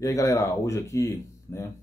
E aí galera, hoje aqui, né,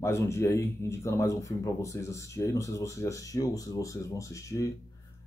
mais um dia aí, indicando mais um filme para vocês assistir aí, não sei se vocês já assistiu, ou se vocês vão assistir,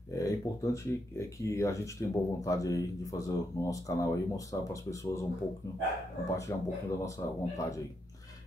é importante é que a gente tenha boa vontade aí de fazer no nosso canal aí, mostrar para as pessoas um pouco, compartilhar um pouco da nossa vontade aí.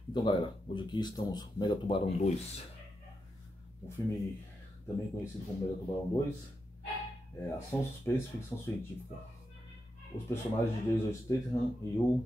Então galera, hoje aqui estamos Mega Tubarão 2, um filme também conhecido como Mega Tubarão 2, é, ação suspense ficção científica. Os personagens de Jason Statham e Yu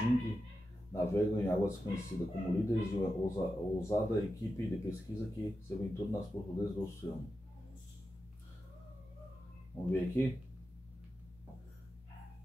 Jing navegam em águas desconhecidas como líderes de uma ousada equipe de pesquisa que se aventura nas profundezas do oceano. Vamos ver aqui.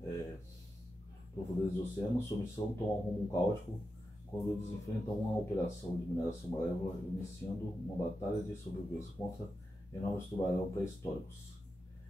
É, profundezas do oceano, sua missão toma um rumo caótico quando eles enfrentam uma operação de mineração malévola, iniciando uma batalha de sobrevivência contra enormes tubarões pré-históricos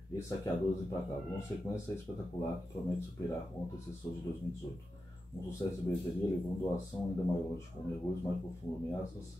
e saqueadores implacáveis. Uma sequência espetacular que promete superar o antecessor de 2018 um sucesso de bilheteria, levando a ainda maior, com mergulhos mais profundos, ameaças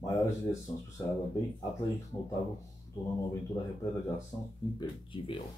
maiores de direção, especializada bem Atley notável, tornando uma aventura repleta de ação imperdível.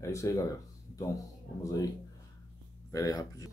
É isso aí, galera. Então, vamos aí. Pera aí, rapidinho.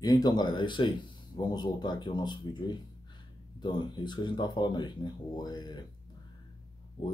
E então, galera, é isso aí. Vamos voltar aqui ao nosso vídeo aí. Então, é isso que a gente tava falando aí, né? O, é,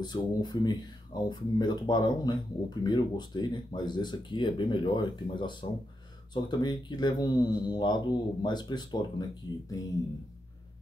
esse é um filme, é um filme Mega Tubarão, né? O primeiro eu gostei, né? Mas esse aqui é bem melhor, tem mais ação. Só que também que leva um, um lado mais pré-histórico, né? Que tem,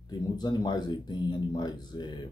tem muitos animais aí. Tem animais, é,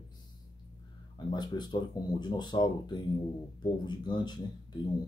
animais pré-históricos como o dinossauro, tem o polvo gigante, né? Tem um,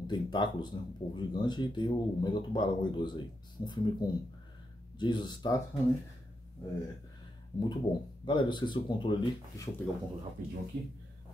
um tentáculos, né? Um polvo gigante e tem o Mega Tubarão aí, dois aí. Um filme com Jason Statham, né? É, muito bom. Galera, eu esqueci o controle ali. Deixa eu pegar o controle rapidinho aqui.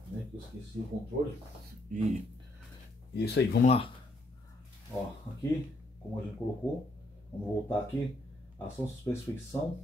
Né? Eu esqueci o controle. E, e é isso aí, vamos lá. Ó, aqui, como a gente colocou. Vamos voltar aqui. Ação, suspense, ficção.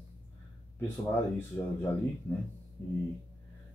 Personagem, isso já, já li, né? E,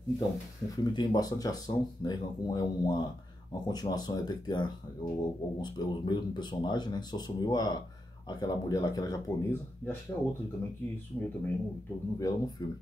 então, o filme tem bastante ação, né? Como é uma, uma continuação, é ter que ter a, alguns os mesmos personagens, né? Só sumiu a aquela mulher lá que era japonesa, e acho que é outra também que sumiu também, não, todo não vê ela no filme.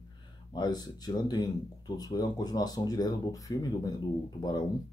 Mas tirando tem todos é uma continuação direta do outro filme, do, do Tubarão 1,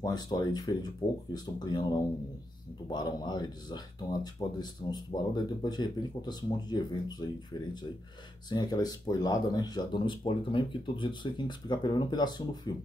com a história diferente um pouco, eles estão criando lá um, um, tubarão lá, eles estão lá tipo adestrando os tubarão, daí depois de repente acontece um monte de eventos aí diferentes aí, sem aquela spoilada, né? Já dando um spoiler também, porque todo jeito você tem que explicar pelo menos um pedacinho do filme.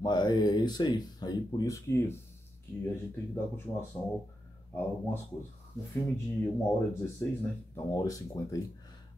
Mas é, é isso aí. Aí por isso que, que a gente tem que dar continuação a algumas coisas um filme de 1 hora e 16, né? Dá 1 hora e 50 aí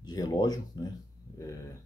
de relógio, né? É,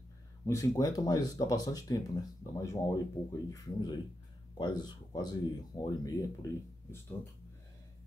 1 e 50, mas dá bastante tempo, né? Dá mais de uma hora e pouco aí de filmes aí. Quase, quase uma hora e meia, por aí, isso tanto.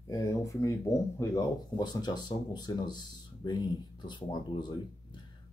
É um filme bom, legal, com bastante ação, com cenas bem transformadoras aí.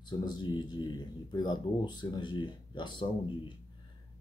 Cenas de, de, de predador, cenas de, de ação, de,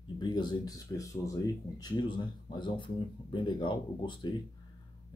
de brigas entre as pessoas aí, com tiros, né? Mas é um filme bem legal, eu gostei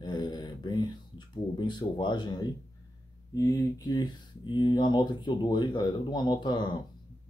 é, bem, tipo, bem selvagem aí. E que e a nota que eu dou aí, galera, eu dou uma nota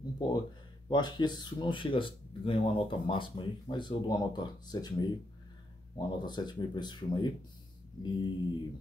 um pouco. Eu acho que esse filme não chega a ganhar uma nota máxima aí, mas eu dou uma nota 7,5. Uma nota 7,5 para esse filme aí. E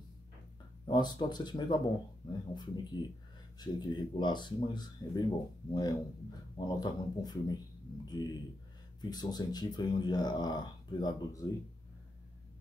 é uma nota 7,5 tá bom, né? É um filme que chega aqui regular assim, mas é bem bom. Não é um, uma nota ruim para um filme de ficção científica onde há predadores aí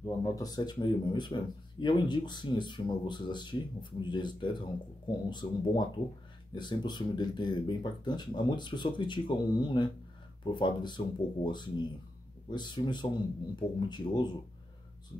dou a nota 7,5 mesmo, isso mesmo. E eu indico sim esse filme a vocês assistir, um filme de Jason Statham, com um, um, um, bom ator. É sempre o filme dele ter bem impactante. Mas muitas pessoas criticam o 1, né? Por fato de ser um pouco assim. Esses filmes são um, um pouco mentirosos.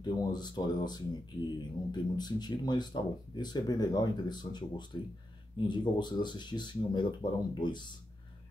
Tem umas histórias assim que não tem muito sentido, mas tá bom. Esse é bem legal, é interessante, eu gostei. Indico a vocês assistir sim o Mega Tubarão 2.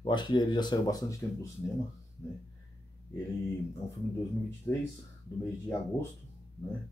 Eu acho que ele já saiu bastante tempo do cinema, né? Ele é um filme de 2023, do mês de agosto, né?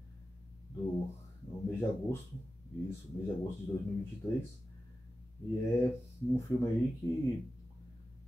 Do no mês de agosto, isso, mês de agosto de 2023. E é um filme aí que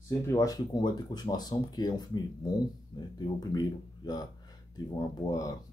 sempre eu acho que vai ter continuação, porque é um filme bom, né? Teve o primeiro, já teve uma boa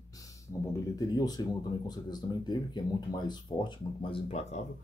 uma boa bilheteria, o segundo também com certeza também teve, que é muito mais forte, muito mais implacável.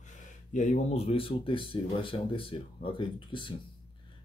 E aí vamos ver se o terceiro vai ser um terceiro. Eu acredito que sim.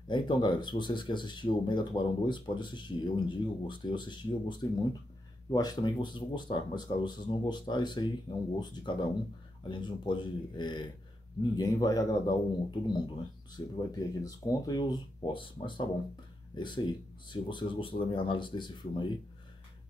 É, então, galera, se vocês querem assistir o Mega Tubarão 2, pode assistir. Eu indico, gostei, eu assisti, eu gostei muito. Eu acho também que vocês vão gostar, mas caso vocês não gostarem, isso aí é um gosto de cada um. A gente não pode. É, ninguém vai agradar um, todo mundo, né? Sempre vai ter aqueles contra e os pós. Mas tá bom. É isso aí. Se vocês gostaram da minha análise desse filme aí,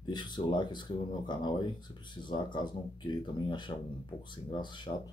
Deixa o seu like, inscreva no meu canal aí, se precisar, caso não queira também achar um pouco sem graça, chato.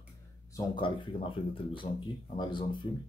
Sou um cara que fica na frente da televisão aqui, analisando o filme.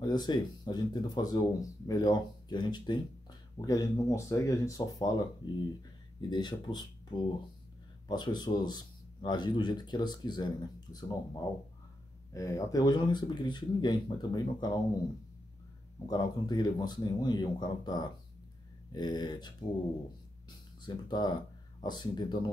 Mas é isso aí, a gente tenta fazer o melhor que a gente tem. O que a gente não consegue, a gente só fala e, e deixa para as pessoas agir do jeito que elas quiserem, né? Isso é normal. É, até hoje eu não recebi crítica de ninguém, mas também meu canal não, um canal que não tem relevância nenhuma e é um canal que tá, é, tipo, sempre tá, assim, tentando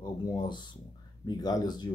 algumas migalhas de,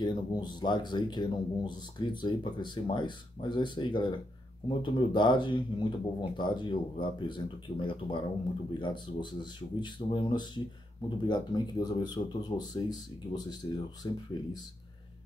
querendo alguns likes aí, querendo alguns inscritos aí para crescer mais, mas é isso aí, galera. Com muita humildade e muita boa vontade, eu apresento aqui o Mega Tubarão. Muito obrigado se vocês assistiram o vídeo. Se não assistir, muito obrigado também. Que Deus abençoe a todos vocês e que vocês estejam sempre felizes.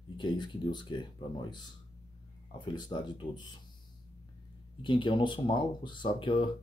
E que é isso que Deus quer para nós. A felicidade de todos. E quem quer o nosso mal, você sabe que é,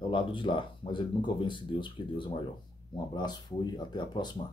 é o lado de lá. Mas ele nunca vence Deus, porque Deus é maior. Um abraço, fui, até a próxima.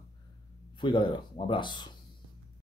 Fui, galera. Um abraço.